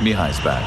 Mihai's back.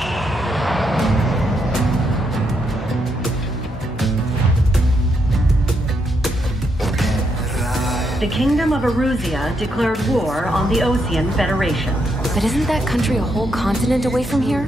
The Kingdom of Erusea declared war on the Osean Federation. But isn't that country a whole continent away from here?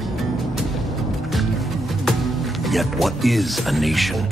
Yet what is a nation?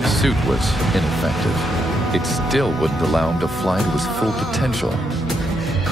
The suit was ineffective. It still wouldn't allow him to fly to his full potential.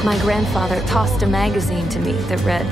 My grandfather tossed a magazine to me that read,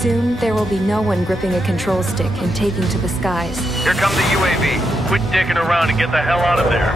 Soon there will be no one gripping a control stick and taking to the skies. Here comes the UAV. Quit dicking around and get the hell out of there.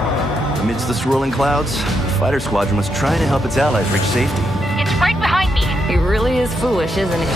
Amidst the swirling clouds, the fighter squadron was trying to help its allies reach safety. It's right behind me. He really is foolish, isn't he?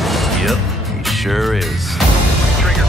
Yep, he sure is. Trigger,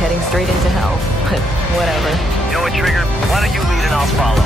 heading straight into hell, but whatever. You know what, Trigger? Why don't you lead and I'll follow?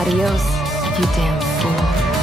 Adios, you damn fool.